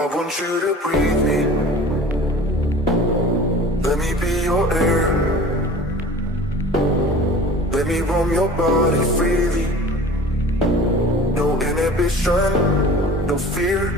I want you to breathe me. Let me be your air. Let me roam your body freely. No inhibition, no fear.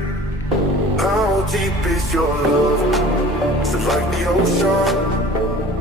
How deep is your love? Is it like the ocean?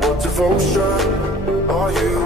What devotion are you?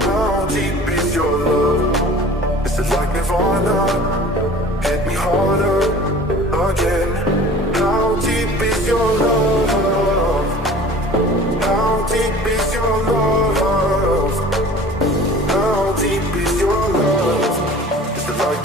How deep is your love? Is it like Nirvana?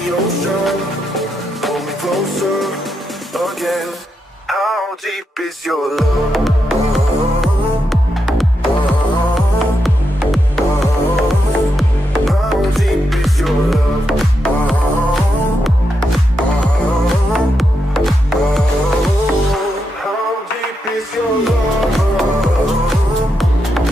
The ocean? Hold me closer again. How deep is your love?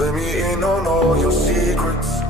Let me in on all your secrets.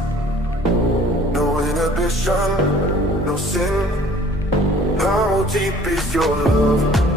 No inhibition, no sin. How deep is your love?